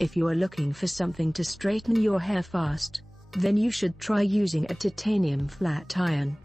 If you are looking for something to straighten your hair fast, then you should try using a titanium flat iron.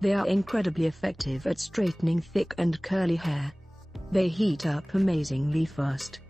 They are incredibly effective at straightening thick and curly hair. They heat up amazingly fast.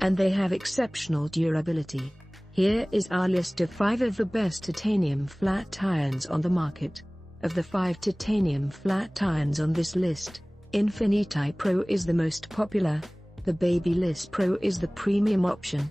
And they have exceptional durability. Here is our list of 5 of the best titanium flat irons on the market. Of the 5 titanium flat irons on this list, Infiniti Pro is the most popular, the Babyliss Pro is the premium option,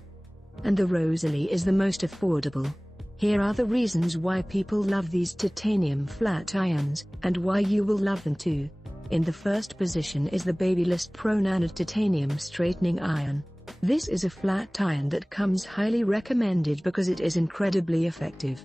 and the Rosily is the most affordable. Here are the reasons why people love these titanium flat irons, and why you will love them too. In the first position is the Babyliss Pro Nano Titanium Straightening Iron. This is a flat iron that comes highly recommended because it is incredibly effective.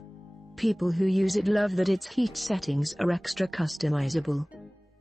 People who use it love that its heat settings are extra customizable.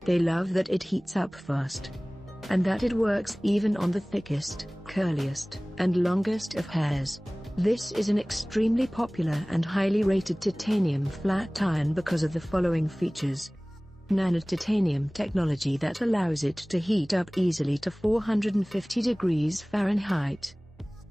They love that it heats up fast. And that it works even on the thickest, curliest, and longest of hairs. This is an extremely popular and highly rated titanium flat iron because of the following features. Nanotitanium technology that allows it to heat up easily to 450 degrees Fahrenheit.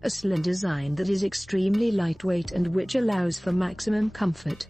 A slim design that is extremely lightweight and which allows for maximum comfort.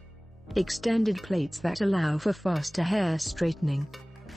Extended plates that allow for faster hair straightening.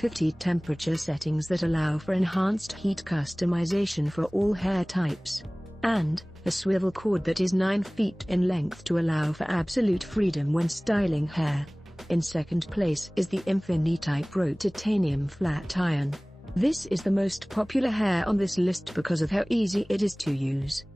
50 temperature settings that allow for enhanced heat customization for all hair types. And, a swivel cord that is 9 feet in length to allow for absolute freedom when styling hair. In second place is the Infiniti Pro Titanium Flat Iron. This is the most popular hair on this list because of how easy it is to use.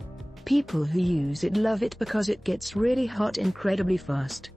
People who use it love it because it gets really hot incredibly fast.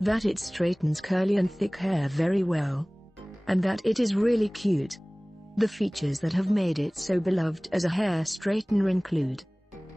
That it straightens curly and thick hair very well and that it is really cute. The features that have made it so beloved as a hair straightener include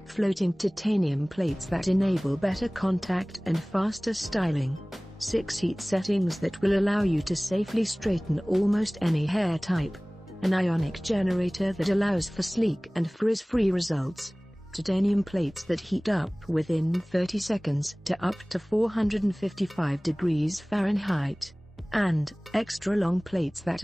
floating titanium plates that enable better contact and faster styling, 6 heat settings that will allow you to safely straighten almost any hair type, an ionic generator that allows for sleek and frizz-free results, titanium plates that heat up within 30 seconds to up to 455 degrees Fahrenheit, and extra long plates that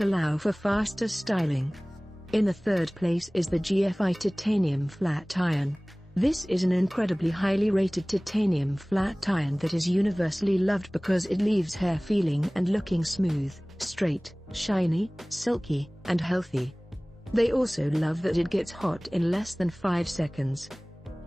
allow for faster styling. In the third place is the GFI Titanium Flat Iron. This is an incredibly highly rated titanium flat iron that is universally loved because it leaves hair feeling and looking smooth, straight, shiny, silky, and healthy. They also love that it gets hot in less than 5 seconds.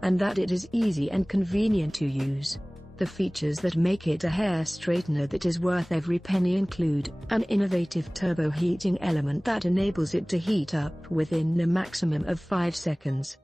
And that it is easy and convenient to use. The features that make it a hair straightener that is worth every penny include, an innovative turbo heating element that enables it to heat up within a maximum of 5 seconds.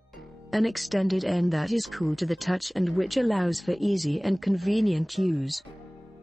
An extended end that is cool to the touch and which allows for easy and convenient use.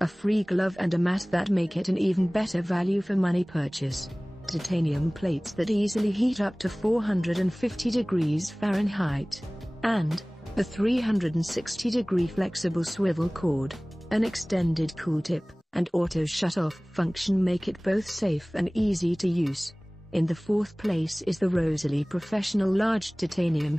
A free glove and a mat that make it an even better value for money purchase. Titanium plates that easily heat up to 450 degrees Fahrenheit. And, a 360-degree flexible swivel cord, an extended cool tip, and auto shut-off function make it both safe and easy to use. In the fourth place is the Rosily Professional Large Titanium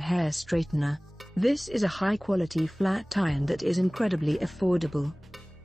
Hair Straightener. This is a high-quality flat iron that is incredibly affordable.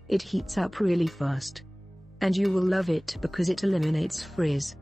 It heats up really fast. And you will love it because it eliminates frizz.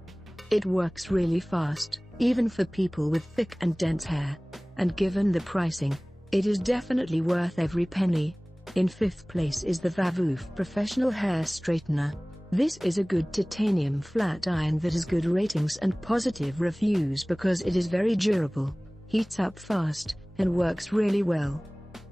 It works really fast, even for people with thick and dense hair. And given the pricing, it is definitely worth every penny. In fifth place is the Vavoov Professional Hair Straightener. This is a good titanium flat iron that has good ratings and positive reviews because it is very durable, heats up fast, and works really well.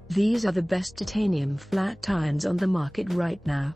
These are the best titanium flat irons on the market right now.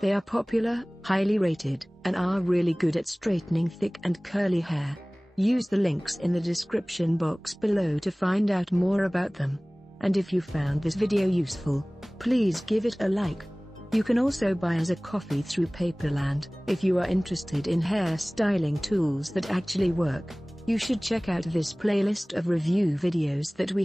They are popular, highly rated, and are really good at straightening thick and curly hair. Use the links in the description box below to find out more about them. And if you found this video useful, please give it a like. You can also buy us a coffee through Paperland. If you are interested in hair styling tools that actually work, you should check out this playlist of review videos that we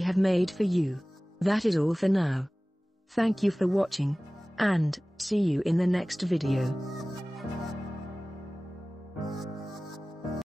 have made for you. That is all for now. Thank you for watching. And, see you in the next video.